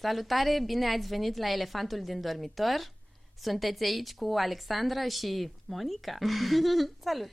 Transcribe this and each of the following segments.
Salutare, bine ați venit la Elefantul din dormitor. Sunteți aici cu Alexandra și Monica. Salut!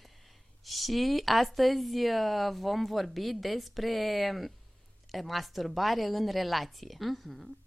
Și astăzi uh, vom vorbi despre uh, masturbare în relație. Uh-huh.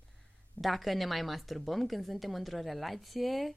Dacă ne mai masturbăm când suntem într-o relație,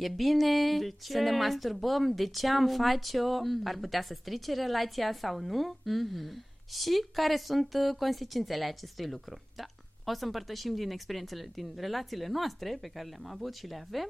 e bine De ce? să ne masturbăm, de ce am Cum? face-o, Mhm. ar putea să strice relația sau nu Uh-huh. și care sunt uh, consecințele acestui lucru. Da. O să împărtășim din experiențele, din relațiile noastre pe care le-am avut și le avem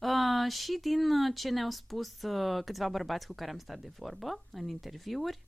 uh, și din uh, ce ne-au spus uh, câțiva bărbați cu care am stat de vorbă în interviuri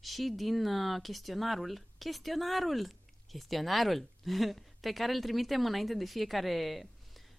și din uh, chestionarul, chestionarul Chestionarul. pe care îl trimitem înainte de fiecare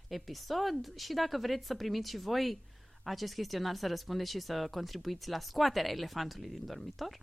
episod și dacă vreți să primiți și voi acest chestionar să răspundeți și să contribuiți la scoaterea elefantului din dormitor,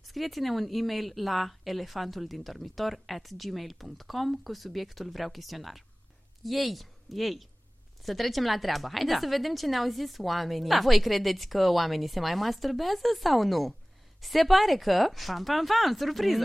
scrieți-ne un e-mail la elefantuldindormitor at gmail.com cu subiectul Vreau chestionar. Ei, Ei! Să trecem la treabă. Haideți Da. să vedem ce ne-au zis oamenii. Da. Voi credeți că oamenii se mai masturbează sau nu? Se pare că Pam, pam, pam! Surpriză!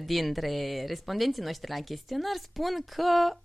90% dintre respondenții noștri la chestionar spun că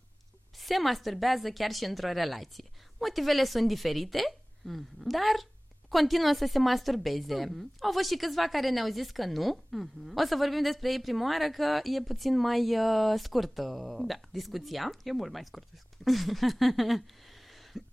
se masturbează chiar și într-o relație. Motivele sunt diferite, Mhm. dar continuă să se masturbeze. Mhm. Au fost și câțiva care ne-au zis că nu. Mhm. O să vorbim despre ei prima oară că e puțin mai uh, scurtă Da. discuția. E mult mai scurt.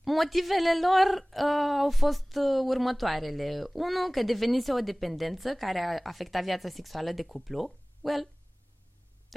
Motivele lor uh, au fost uh, următoarele. Unu, că devenise o dependență care a afectat viața sexuală de cuplu. Well,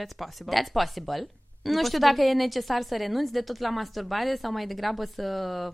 That's possible. that's possible. Nu știu posibil. dacă e necesar să renunți de tot la masturbare sau mai degrabă să...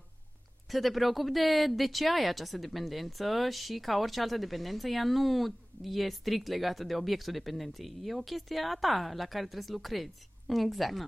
Să te preocupi de, de ce ai această dependență și ca orice altă dependență, ea nu e strict legată de obiectul dependenței. E o chestie a ta la care trebuie să lucrezi. Exact. Na.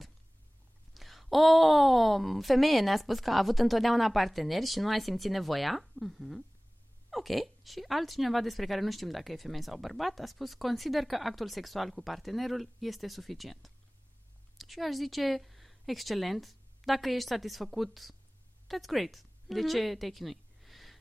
O femeie ne-a spus că a avut întotdeauna parteneri și nu a simțit nevoia. Uh-huh. Ok. Și altcineva despre care nu știm dacă e femeie sau bărbat a spus consider că actul sexual cu partenerul este suficient. Și eu aș zice excelent, dacă ești satisfăcut, that's great. De ce te chinui?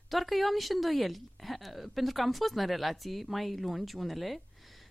Doar că eu am niște îndoieli, pentru că am fost în relații mai lungi, unele,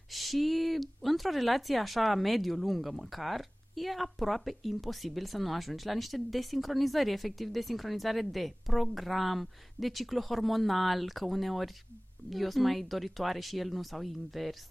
și într-o relație așa mediu-lungă măcar, e aproape imposibil să nu ajungi la niște desincronizări, efectiv desincronizare de program, de ciclu hormonal, că uneori eu sunt mai doritoare și el nu sau invers.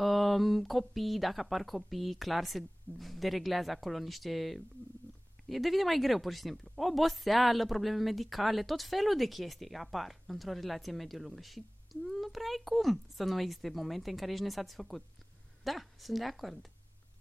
Um, copii, dacă apar copii, clar se dereglează acolo niște... E devine mai greu, pur și simplu. Oboseală, probleme medicale, tot felul de chestii apar într-o relație mediu-lungă și nu prea ai cum să nu existe momente în care ești nesatisfăcut. Da, sunt de acord.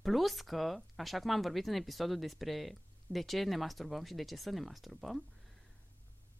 Plus că, așa cum am vorbit în episodul despre de ce ne masturbăm și de ce să ne masturbăm,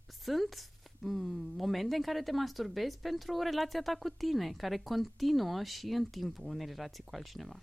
sunt mm, momente în care te masturbezi pentru relația ta cu tine, care continuă și în timpul unei relații cu altcineva.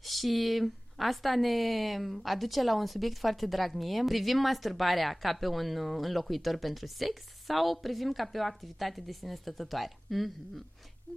Și asta ne aduce la un subiect foarte drag mie. Privim masturbarea ca pe un uh, înlocuitor pentru sex sau privim ca pe o activitate de sine stătătoare? Mm-hmm.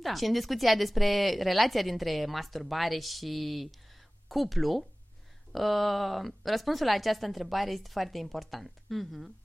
Da. Și în discuția despre relația dintre masturbare și cuplu, uh, răspunsul la această întrebare este foarte important. Mm-hmm.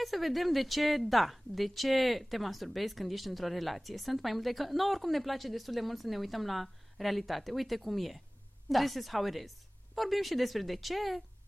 Hai să vedem de ce, da, de ce te masturbezi când ești într-o relație. Sunt mai multe, că nu oricum ne place destul de mult să ne uităm la realitate. Uite cum e. Da. This is how it is. Vorbim și despre de ce,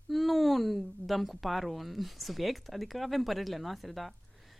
nu dăm cu parul un subiect, adică avem părerile noastre, dar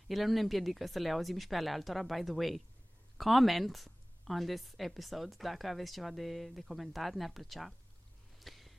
ele nu ne împiedică să le auzim și pe ale altora. By the way, comment on this episode dacă aveți ceva de, de comentat, ne-ar plăcea.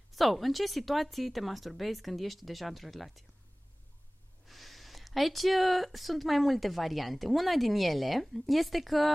So, în ce situații te masturbezi când ești deja într-o relație? Aici uh, sunt mai multe variante. Una din ele este că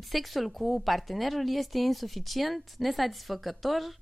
sexul cu partenerul este insuficient, nesatisfăcător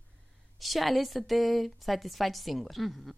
și alegi să te satisfaci singur. Mm-hmm.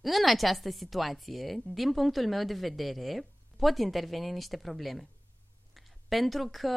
În această situație, din punctul meu de vedere, pot interveni niște probleme. Pentru că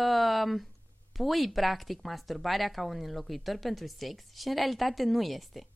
pui practic masturbarea ca un înlocuitor pentru sex și în realitate nu este.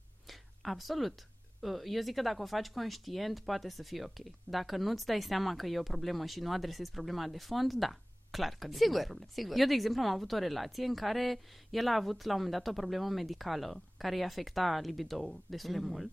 Absolut. Uh, Eu zic că dacă o faci conștient, poate să fie ok. Dacă nu-ți dai seama că e o problemă și nu adresezi problema de fond, da, clar că devine Sigur, o problemă. sigur. Eu, de exemplu, am avut o relație în care el a avut la un moment dat o problemă medicală care îi afecta libido destul de Mhm. mult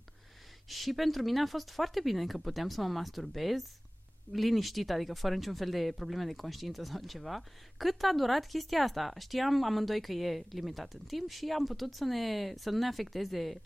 Și pentru mine a fost foarte bine că puteam să mă masturbez liniștit, adică fără niciun fel de probleme de conștiință sau ceva, cât a durat chestia asta. Știam amândoi că e limitat în timp și am putut să, ne, să nu ne afecteze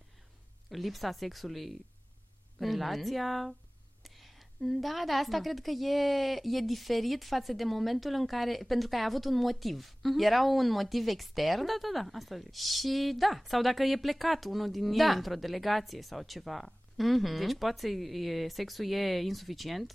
lipsa sexului relația. Da, da, asta Da. cred că e, e diferit față de momentul în care... Pentru că ai avut un motiv. Mhm. Era un motiv extern Da, da, da, asta zic. și da. Sau dacă e plecat unul din ei Da. într-o delegație sau ceva. Mm-hmm. Deci poate să e, sexul e insuficient,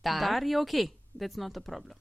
da. dar e ok. That's not a problem.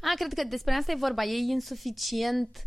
A, cred că despre asta e vorba. E insuficient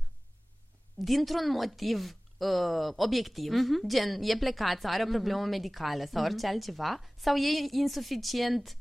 dintr-un motiv uh, obiectiv, Mhm. gen e plecat sau are o problemă medicală sau orice altceva, sau e insuficient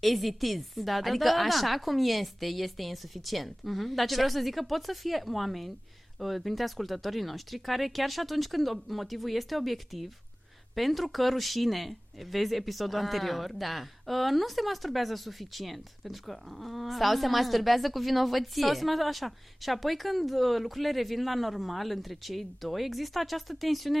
as it is. Da, da, adică da, da, da. așa cum este, este insuficient. Mhm. Dar ce vreau să zic că pot să fie oameni uh, printre ascultătorii noștri care chiar și atunci când ob- motivul este obiectiv, pentru că rușine, vezi episodul Ah, anterior, Da. uh, nu se masturbează suficient. Pentru că... ah, Sau se masturbează cu vinovăție. Sau se mas- așa. Și apoi când uh, lucrurile revin la normal între cei doi, există această tensiune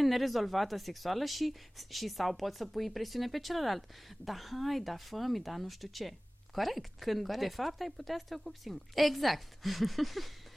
nerezolvată sexuală și, și sau poți să pui presiune pe celălalt. Da, hai, da, fă-mi, da, nu știu ce. Corect. Când, corect. de fapt, ai putea să te ocupi singur. Exact.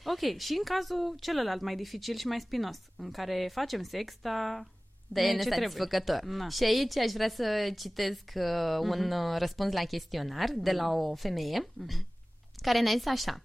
Ok, și în cazul celălalt mai dificil și mai spinos, în care facem sex, dar Dar nu e ce trebuie. nesatisfăcător. Na. Și aici aș vrea să citesc uh, un uh, răspuns la chestionar de la o femeie care ne-a zis așa.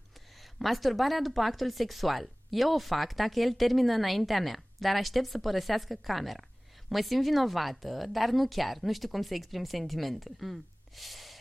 Masturbarea după actul sexual. Eu o fac dacă el termină înaintea mea, dar aștept să părăsească camera. Mă simt vinovată, dar nu chiar. Nu știu cum să exprim sentimentul. Mm.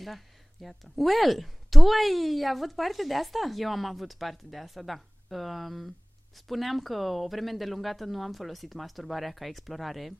Da, iată. Well, tu ai avut parte de asta? Eu am avut parte de asta, da. Um, spuneam că o vreme îndelungată nu am folosit masturbarea ca explorare,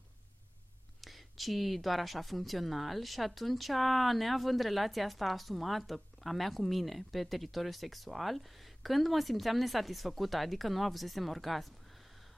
ci doar așa funcțional și atunci, neavând relația asta asumată a mea cu mine pe teritoriul sexual, când mă simțeam nesatisfăcută, adică nu avusesem orgasm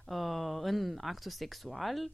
uh, în actul sexual,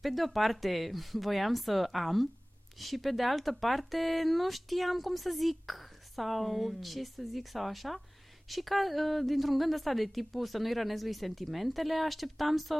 pe de o parte voiam să am și pe de altă parte nu știam cum să zic sau Mm. ce să zic sau așa. Și ca uh, dintr-un gând ăsta de tipul să nu-i rănesc lui sentimentele, așteptam să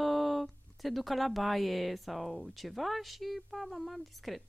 se ducă la baie sau ceva și bam, bam, bam, discret.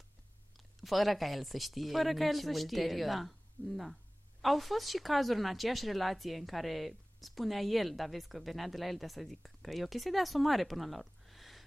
Fără ca el să știe Fără ca el nici să știe. ulterior. Da, da. Au fost și cazuri în aceeași relație în care spunea el, dar vezi că venea de la el de să zic, că e o chestie de asumare până la urmă.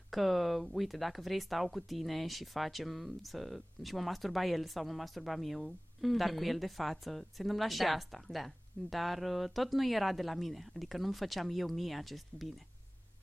Că, uite, dacă vrei stau cu tine și facem să... și mă masturba el sau mă masturbam eu, Mhm. dar cu el de față. Se întâmpla și da, asta. Da. Dar uh, tot nu era de la mine. Adică nu-mi făceam eu mie acest bine.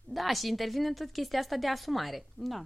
Da, și intervine tot chestia asta de asumare. Da.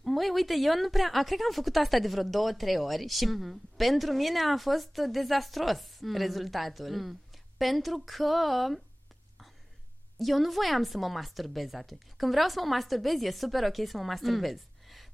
Măi, uite, eu nu prea... A, cred că am făcut asta de vreo două, trei ori și Mhm. pentru mine a fost dezastros rezultatul. Mm. Pentru că eu nu voiam să mă masturbez atunci. Când vreau să mă masturbez, e super ok să mă masturbez.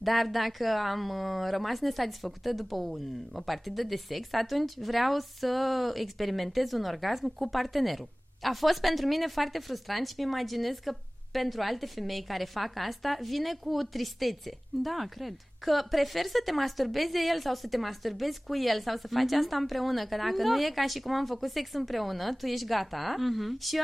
Dar dacă am uh, rămas nesatisfăcută după un, o partidă de sex, atunci vreau să experimentez un orgasm cu partenerul. A fost pentru mine foarte frustrant și mi imaginez că pentru alte femei care fac asta, vine cu tristețe. Da, cred. Că prefer să te masturbeze el sau să te masturbezi cu el sau să faci asta împreună. Că dacă Da. nu e ca și cum am făcut sex împreună, tu ești gata Mhm. și eu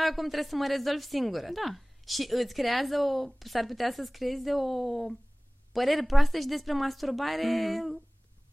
acum trebuie să mă rezolv singură. Da. Și îți creează o... s-ar putea să-ți creeze o părere proastă și despre masturbare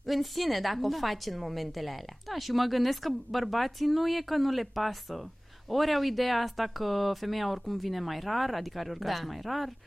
în sine, dacă o Da. faci în momentele alea. Da, și mă gândesc că bărbații nu e că nu le pasă. Ori au ideea asta că femeia oricum vine mai rar, adică are orgasm Da. mai rar,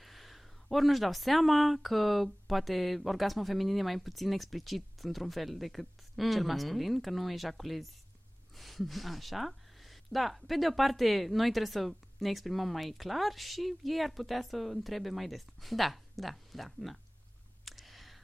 ori nu-și dau seama că poate orgasmul feminin e mai puțin explicit într-un fel decât cel Mhm. masculin, că nu ejaculezi așa. Da, pe de o parte, noi trebuie să ne exprimăm mai clar și ei ar putea să întrebe mai des. Da, da, da. Na.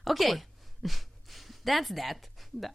Ok. Cool. That's that. Da.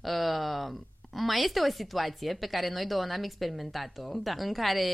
Uh, mai este o situație pe care noi două n-am experimentat-o, Da. în care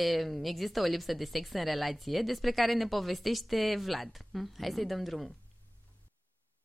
există o lipsă de sex în relație, despre care ne povestește Vlad. Mhm. Hai să-i dăm drumul.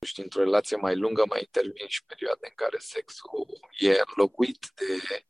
și într-o relație mai lungă mai intervin și perioade în care sexul e înlocuit de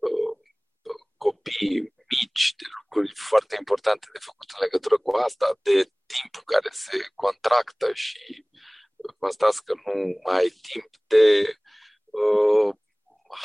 uh, copii mici, de lucruri foarte importante de făcut în legătură cu asta, de timpul care se contractă și constați că nu mai ai timp de uh,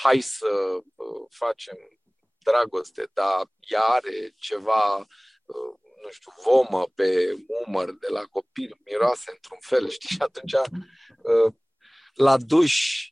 hai să uh, facem dragoste, dar ea are ceva uh, nu știu, vomă pe umăr de la copil, miroase într-un fel, știi? Și atunci uh, la duș,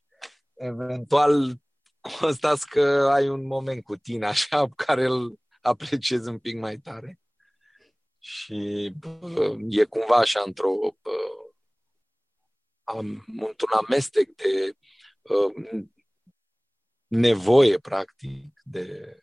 eventual constați că ai un moment cu tine așa care îl apreciezi un pic mai tare. Și uh, e cumva așa într-o uh, am, într-un amestec de uh, nevoie, practic, de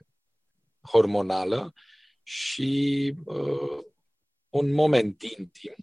hormonală și uh, un moment intim.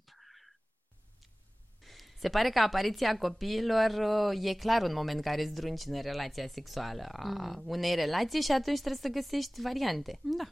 Se pare că apariția copiilor uh, e clar un moment care îți în relația sexuală a mm. unei relații și atunci trebuie să găsești variante. Da.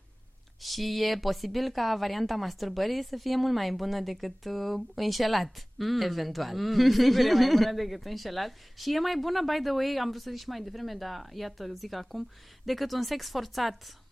Și e posibil ca varianta masturbării să fie mult mai bună decât uh, înșelat, mm. eventual. Mm, sigur e mai bună decât înșelat. Și e mai bună, by the way, am vrut să zic și mai devreme, dar iată, zic acum, decât un sex forțat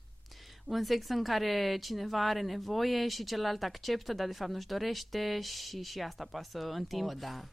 un sex în care cineva are nevoie și celălalt acceptă, dar de fapt nu-și dorește și, și asta poate să, în timp, oh, da.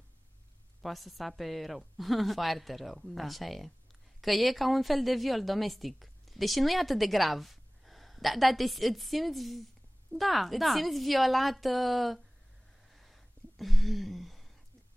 poate să sape rău. Foarte rău, da. așa e. Că e ca un fel de viol domestic. Deși nu e atât de grav. Da, dar te, îți simți... Da, îți da. simți violată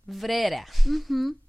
vrerea. Mm-hmm.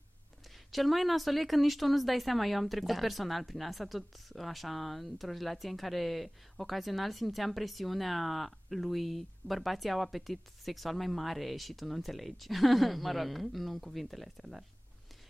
Cel mai nasol e când nici tu nu-ți dai seama. Eu am trecut da. personal prin asta, tot așa, într-o relație în care ocazional simțeam presiunea lui bărbații au apetit sexual mai mare și tu nu înțelegi. Mm-hmm. mă rog, nu în cuvintele astea, dar...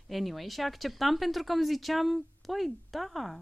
Anyway, și acceptam pentru că îmi ziceam, păi, da,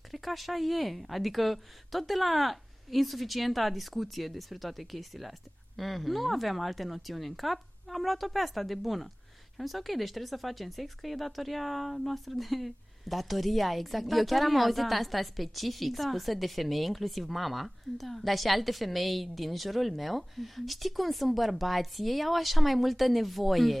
cred că așa e. Adică tot de la insuficienta discuție despre toate chestiile astea. Mm-hmm. Nu aveam alte noțiuni în cap, am luat-o pe asta de bună. Și am zis, ok, deci trebuie să facem sex, că e datoria noastră de... Datoria, exact. Datoria, Eu chiar am auzit da. asta specific, da. spusă de femei, inclusiv mama, da. dar și alte femei din jurul meu. Uh-huh. Știi cum sunt bărbații? Ei au așa mai multă nevoie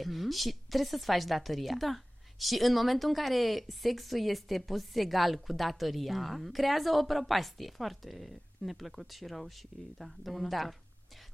uh-huh. și trebuie să-ți faci datoria. Da. Și în momentul în care sexul este pus egal cu datoria, uh-huh. creează o prăpastie. Foarte neplăcut și rău și, da, dăunător. Da.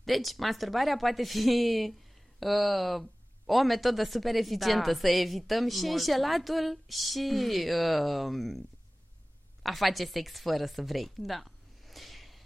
Deci, masturbarea poate fi... Uh, o metodă super eficientă da. să evităm și Mult. înșelatul și uh, a face sex fără să vrei. Da.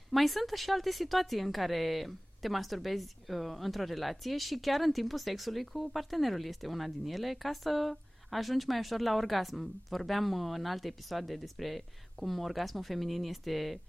Mai sunt și alte situații în care te masturbezi uh, într-o relație și chiar în timpul sexului cu partenerul este una din ele ca să ajungi mai ușor la orgasm. Vorbeam uh, în alte episoade despre cum orgasmul feminin este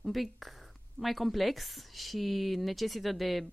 un pic mai complex și necesită de 90%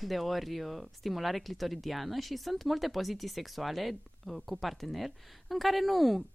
de ori uh, stimulare clitoridiană și sunt multe poziții sexuale uh, cu partener în care nu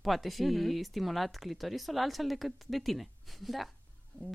poate fi mm-hmm. stimulat clitorisul altfel decât de tine. Da.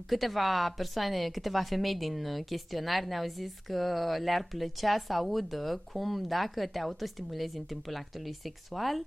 Câteva persoane, câteva femei din chestionar ne-au zis că le-ar plăcea să audă cum dacă te autostimulezi în timpul actului sexual, uh,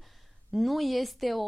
nu este o,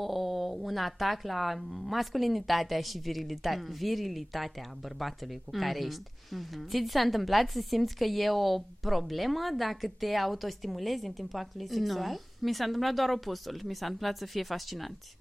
un atac la masculinitatea și virilita- mm. virilitatea bărbatului cu care mm-hmm. ești. Mm-hmm. Ți s-a întâmplat să simți că e o problemă dacă te autostimulezi în timpul actului sexual? Nu. Mi s-a întâmplat doar opusul. Mi s-a întâmplat să fie fascinanți.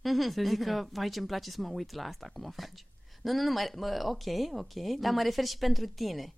Mm-hmm. Să zic că, vai, ce-mi place să mă uit la asta, cum o faci. Nu, nu, nu, mă, mă, ok, ok, mm. dar mă refer și pentru tine.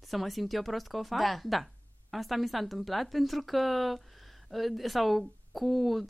Să mă simt eu prost că o fac? Da. Da. Asta mi s-a întâmplat pentru că uh, sau cu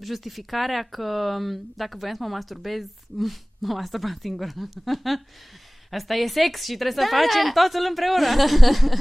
justificarea că dacă voiam să mă masturbez, mă masturbam singură. Asta e sex și trebuie să da, facem da. totul împreună.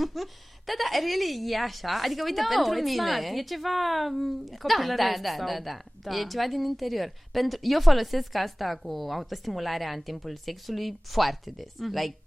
Da, da, really, e așa. Adică, uite, no, pentru mine... Not. E ceva copilăresc. Da, da, da, sau... da, da, da. E ceva din interior. Pentru... Eu folosesc asta cu autostimularea în timpul sexului foarte des. Mm-hmm. Like,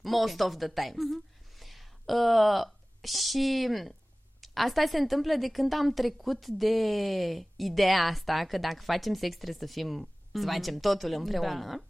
most okay. of the times. Mm-hmm. Uh, și Asta se întâmplă de când am trecut de ideea asta că dacă facem sex trebuie să fim, mm-hmm. să mhm. facem totul împreună. Da.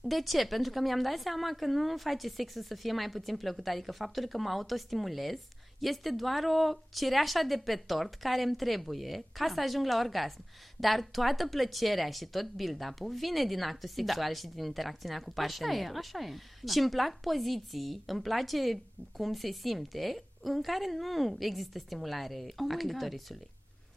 De ce? Pentru că mi-am dat seama că nu face sexul să fie mai puțin plăcut, adică faptul că mă autostimulez este doar o cireașa de pe tort care îmi trebuie ca da. să ajung la orgasm. Dar toată plăcerea și tot build-up-ul vine din actul da. sexual da. și din interacțiunea cu partenerul. Așa e, așa e. Da. Și îmi plac poziții, îmi place cum se simte, în care nu există stimulare oh a clitorisului.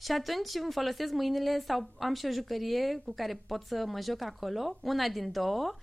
Și atunci îmi folosesc mâinile sau am și o jucărie cu care pot să mă joc acolo, una din două,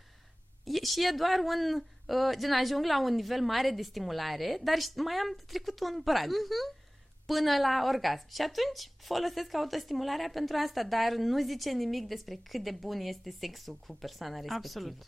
e, și e doar un, uh, gen ajung la un nivel mare de stimulare, dar mai am trecut un prag. Uh-huh. Până la orgasm. Și atunci folosesc autostimularea pentru asta, dar nu zice nimic despre cât de bun este sexul cu persoana respectivă. Absolut.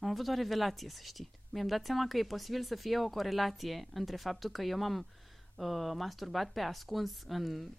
Am avut o revelație, să știi. Mi-am dat seama că e posibil să fie o corelație între faptul că eu m-am uh, masturbat pe ascuns în,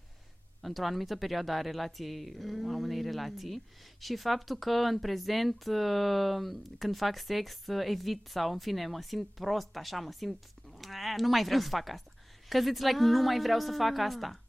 într-o anumită perioadă a relației, mm. a unei relații și faptul că în prezent, uh, când fac sex, uh, evit sau, în fine, mă simt prost, așa, mă simt... Uh, nu mai vreau să fac asta. Că zici, like, nu mai vreau să fac asta.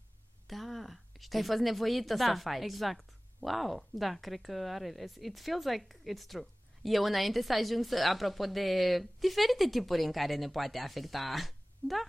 Da. Știi? Că ai fost nevoită da, să faci. exact. Wow. Da, cred că are. It feels like it's true. Eu înainte să ajung să, apropo de diferite tipuri în care ne poate afecta Da.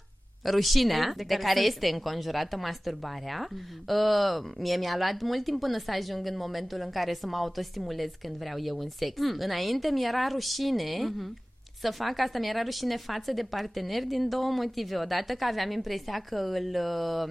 Rușinea, De de, care care, suntem. este înconjurată masturbarea, uh, mie mi-a luat mult timp până să ajung în momentul în care să mă autostimulez când vreau eu un sex. Mm. Înainte mi-era rușine Mhm. să fac asta, mi-era rușine față de partener din două motive. Odată că aveam impresia că îl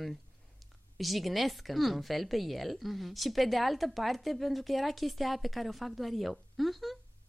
uh, jignesc într-un Mm. fel pe el Mhm. și pe de altă parte pentru că era chestia aia pe care o fac doar eu.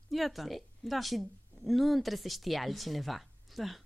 Iată. Știi? Da. Și nu trebuie să știe altcineva. da.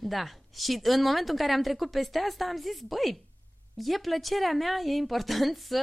Da. Și în momentul în care am trecut peste asta, am zis, băi, e plăcerea mea, e important să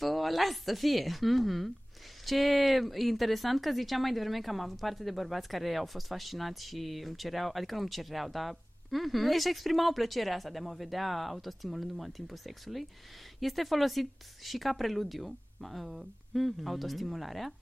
o las să fie. Mhm. Ce e interesant că ziceam mai devreme că am avut parte de bărbați care au fost fascinați și îmi cereau, adică nu îmi cereau, dar Mhm. își exprimau plăcerea asta de a mă vedea autostimulându-mă în timpul sexului. Este folosit și ca preludiu, uh, Mhm. autostimularea.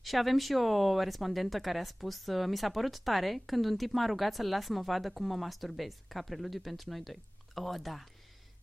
Și avem și o respondentă care a spus uh, Mi s-a părut tare când un tip m-a rugat să-l las să mă vadă cum mă masturbez, ca preludiu pentru noi doi. Oh, da.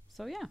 So, yeah.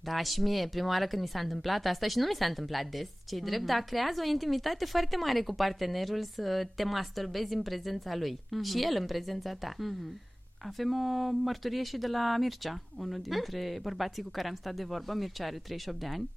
Da, și mie, prima oară când mi s-a întâmplat asta, și nu mi s-a întâmplat des, cei drept, dar creează o intimitate foarte mare cu partenerul să te masturbezi în prezența lui și el în prezența ta. Mhm. Avem o mărturie și de la Mircea, unul dintre bărbații cu care am stat de vorbă. Mircea are 38 de ani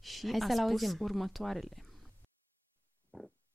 și Hai a să-l spus auzim. următoarele.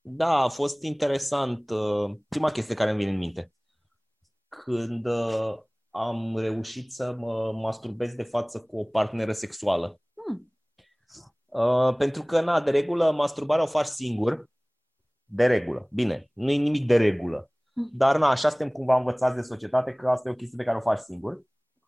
Da, a fost interesant. uh, Prima chestie care îmi vine în minte. Când uh, am reușit să mă masturbez de față cu o parteneră sexuală. Hmm. Uh, pentru că, na, de regulă, masturbarea o faci singur. De regulă. Bine, nu e nimic de regulă. Hmm. Dar, na, așa suntem cumva învățați de societate că asta e o chestie pe care o faci singur.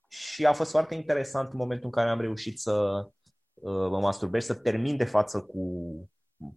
Și a fost foarte interesant în momentul în care am reușit să uh, mă masturbez, să termin de față cu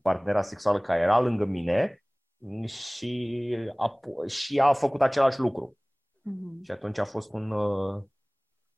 partenera sexuală care era lângă mine și a, și a făcut același lucru. Mhm. Și atunci a fost un, uh,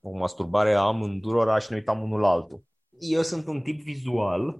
o masturbare a amândurora și ne uitam unul la altul. Eu sunt un tip vizual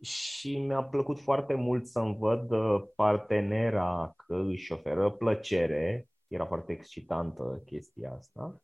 și mi-a plăcut foarte mult să-mi văd uh, partenera că își oferă plăcere. Era foarte excitantă chestia asta.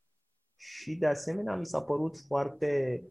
Și de asemenea mi s-a părut foarte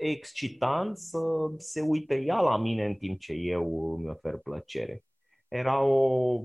excitant să se uite ea la mine în timp ce eu îmi ofer plăcere. Era o,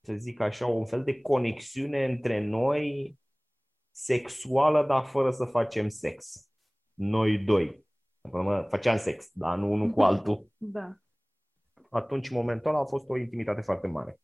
să zic așa, un fel de conexiune între noi sexuală, dar fără să facem sex. Noi doi. Mă, Făceam sex, dar nu unul cu altul. Da. Atunci, în momentul ăla, a fost o intimitate foarte mare.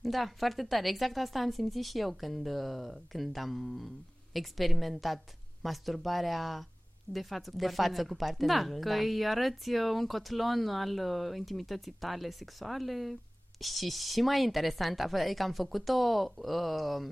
Da, foarte tare. Exact asta am simțit și eu când, uh, când am experimentat masturbarea De față cu de partenerul. față cu partenerul. Da, că îi arăți uh, un cotlon al uh, intimității tale sexuale. Și și mai interesant, a fost, adică am făcut-o uh,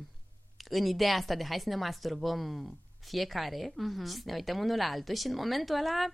în ideea asta de hai să ne masturbăm fiecare Mhm. și să ne uităm unul la altul și în momentul ăla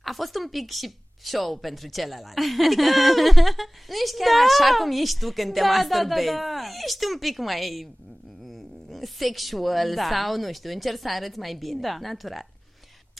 a fost un pic și show pentru celălalt. Adică nu ești chiar așa cum ești tu când te Da, da, masturbezi. da, da. Ești un pic mai mm, sexual Da. sau nu știu, încerci să arăți mai bine, Da. natural.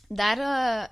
Dar uh,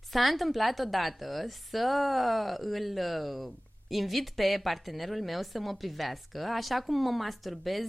s-a întâmplat odată să îl uh, invit pe partenerul meu să mă privească, așa cum mă masturbez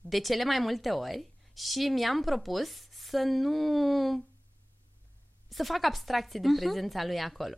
de cele mai multe ori și mi-am propus să nu să fac abstracție de prezența lui acolo.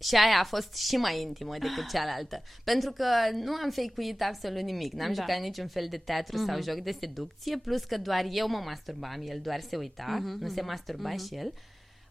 Și aia a fost și mai intimă decât cealaltă. Pentru că nu am fake absolut nimic. N-am Da. jucat niciun fel de teatru sau joc de seducție, plus că doar eu mă masturbam, el doar se uita, nu se masturba și el.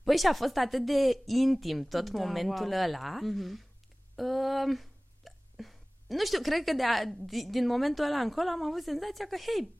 Băi, și a fost atât de intim tot Da, momentul wow. ăla. Mhm. Uh, nu știu, cred că de a, di- din momentul ăla încolo am avut senzația că, hei,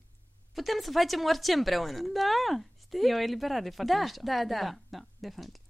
putem să facem orice împreună. Da, Știi? e o eliberare foarte Da, mișto. da, da. da, da definitiv.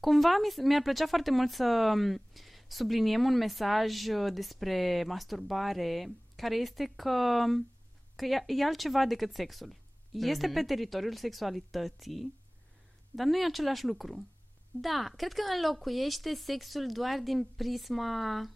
Cumva mi, mi-ar plăcea foarte mult să m, subliniem un mesaj uh, despre masturbare care este că, că e, e altceva decât sexul. Este Mhm. pe teritoriul sexualității, dar nu e același lucru. Da, cred că înlocuiește sexul doar din prisma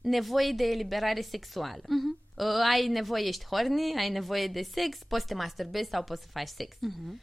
nevoi de eliberare sexuală. Mhm. Uh, ai nevoie, ești horny, ai nevoie de sex, poți să te masturbezi sau poți să faci sex. Mhm.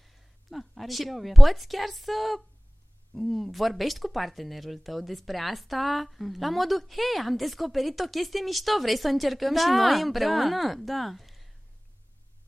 Da, are Și și o viață. poți chiar să m, vorbești cu partenerul tău despre asta Mhm. la modul, hei, am descoperit o chestie mișto, vrei să o încercăm și noi împreună? Da, da.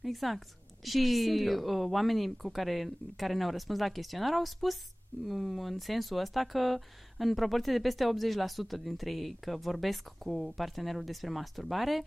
Exact. Și simplu. uh, oamenii cu care, care ne-au răspuns la chestionar au spus um, în sensul ăsta că în proporție de peste 80% dintre ei că vorbesc cu partenerul despre masturbare,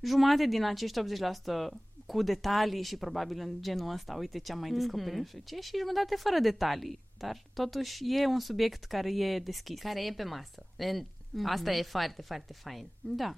jumate din acești 80% cu detalii și probabil în genul ăsta, uite ce am mai descoperit, Mhm. nu știu ce, și jumătate fără detalii. Dar totuși e un subiect care e deschis. Care e pe masă. En- Mhm. Asta e foarte, foarte fain. Da.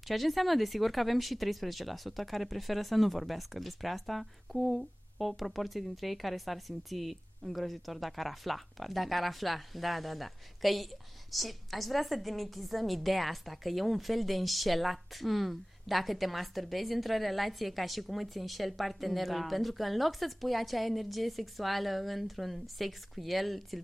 Ceea ce înseamnă, desigur, că avem și 13% care preferă să nu vorbească despre asta, cu o proporție dintre ei care s-ar simți îngrozitor dacă ar afla. partea. Dacă ar afla, da, da, da. Că e... Și aș vrea să demitizăm ideea asta, că e un fel de înșelat. Mm. Dacă te masturbezi într-o relație ca și cum îți înșeli partenerul, Da. pentru că în loc să-ți pui acea energie sexuală într-un sex cu el, ți-l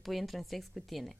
pui într-un sex cu tine.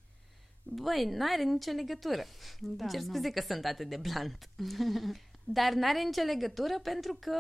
Băi, n-are nicio legătură. Da, Îmi cer nu. scuze că sunt atât de blunt. Dar n-are nicio legătură pentru că,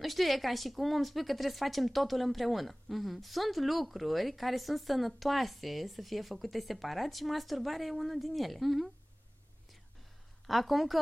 nu știu, e ca și cum îmi spui că trebuie să facem totul împreună. Mhm. Sunt lucruri care sunt sănătoase să fie făcute separat și masturbarea e unul din ele. Mhm. Acum că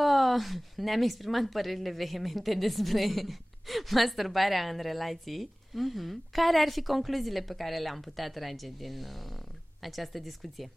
ne-am exprimat părerile vehemente despre masturbarea în relații, Mhm. care ar fi concluziile pe care le-am putea trage din uh, această discuție?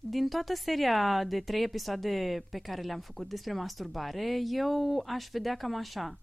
Din toată seria de trei episoade pe care le-am făcut despre masturbare, eu aș vedea cam așa.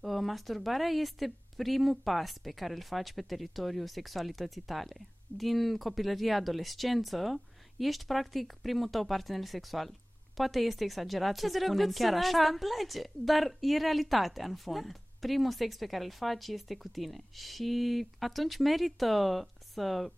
Uh, Masturbarea este primul pas pe care îl faci pe teritoriul sexualității tale. Din copilărie, adolescență, ești practic primul tău partener sexual. Poate este exagerat Ce să spunem drăguț chiar sună așa, asta, îmi place! Dar e realitatea, în fond. Da. Primul sex pe care îl faci este cu tine. Și atunci merită să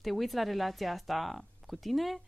te uiți la relația asta cu tine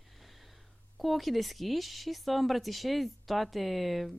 cu ochii deschiși și să îmbrățișezi toate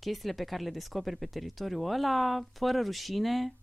chestiile pe care le descoperi pe teritoriul ăla, fără rușine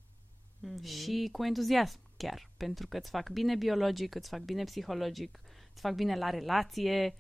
Mhm. și cu entuziasm chiar. Pentru că îți fac bine biologic, îți fac bine psihologic, îți fac bine la relație.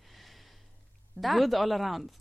Da, Good all around.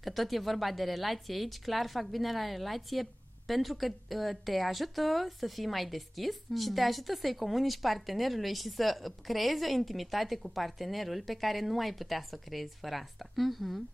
că tot e vorba de relație aici, clar fac bine la relație pentru că uh, te ajută să fii mai deschis mm. și te ajută să-i comunici partenerului și să creezi o intimitate cu partenerul pe care nu ai putea să o creezi fără asta. Mhm.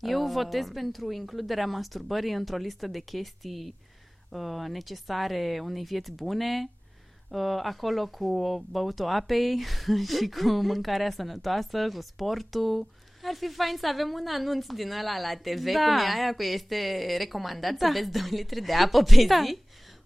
Eu Uh, votez pentru includerea masturbării într-o listă de chestii uh, necesare unei vieți bune, uh, acolo cu băutul apei și cu mâncarea sănătoasă, cu sportul. Ar fi fain să avem un anunț din ăla la TV, Da. da. cum e aia cu este recomandat Da. să beți 2 litri de apă pe Da. zi.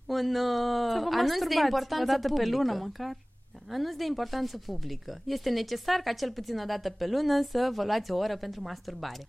Un Să uh, vă anunț de masturbați importanță o dată publică. pe lună măcar. Da, anunț de importanță publică. Este necesar ca cel puțin o dată pe lună să vă luați o oră pentru masturbare.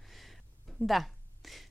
Da.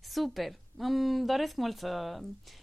Super! Îmi doresc mult să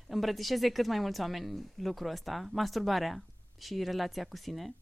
îmbrățișeze cât mai mulți oameni lucrul ăsta, masturbarea și relația cu sine.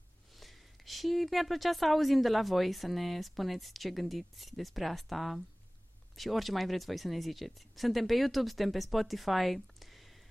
Și mi-ar plăcea să auzim de la voi, să ne spuneți ce gândiți despre asta și orice mai vreți voi să ne ziceți. Suntem pe YouTube, suntem pe Spotify,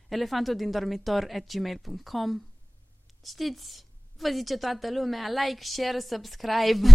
elefantul din dormitor at gmail.com Știți, vă zice toată lumea, like, share, subscribe.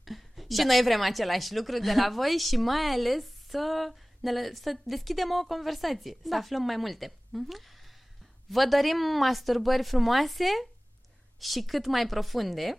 și noi vrem același lucru de la voi și mai ales să, ne, lă- să deschidem o conversație, să Da. aflăm mai multe. Mhm. Vă dorim masturbări frumoase și cât mai profunde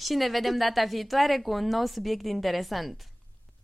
și ne vedem data viitoare cu un nou subiect interesant.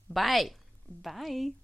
Bye! Bye!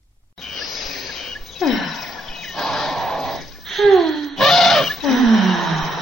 Ah.